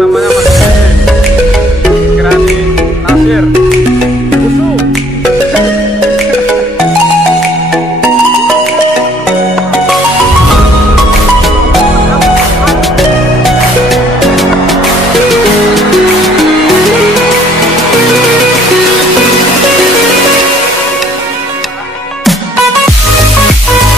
mamá.